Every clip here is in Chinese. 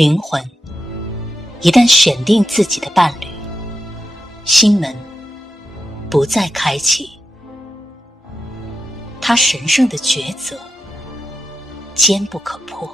灵魂一旦选定自己的伴侣，心门不再开启，他神圣的抉择坚不可破，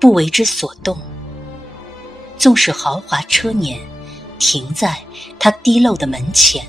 不为之所动。纵使豪华车辇停在他低漏的门前，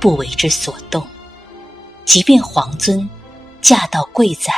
不为之所动；即便皇尊驾到跪在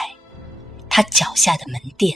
他脚下的门店，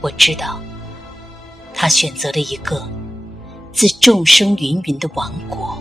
我知道他选择了一个自众生芸芸的王国，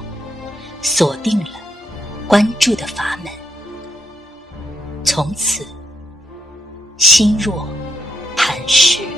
锁定了关注的阀门，从此心若。磐石。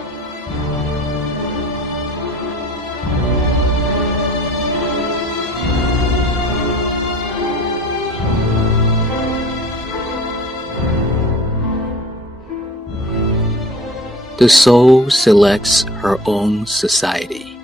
The soul selects her own society.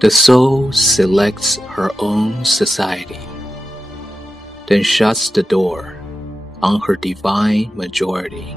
The soul selects her own society, then shuts the door on her divine majority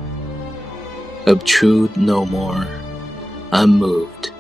obtrude no more, unmoved.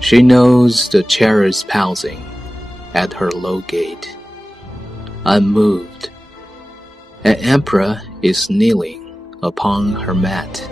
She knows the chair is pouncing at her low gate, unmoved. An emperor is kneeling upon her mat.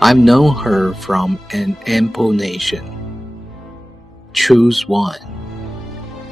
I've known her from an ample nation. Choose one,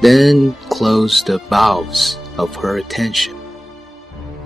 then close the valves of her attention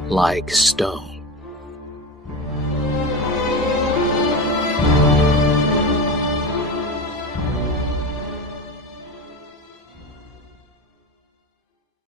like stone.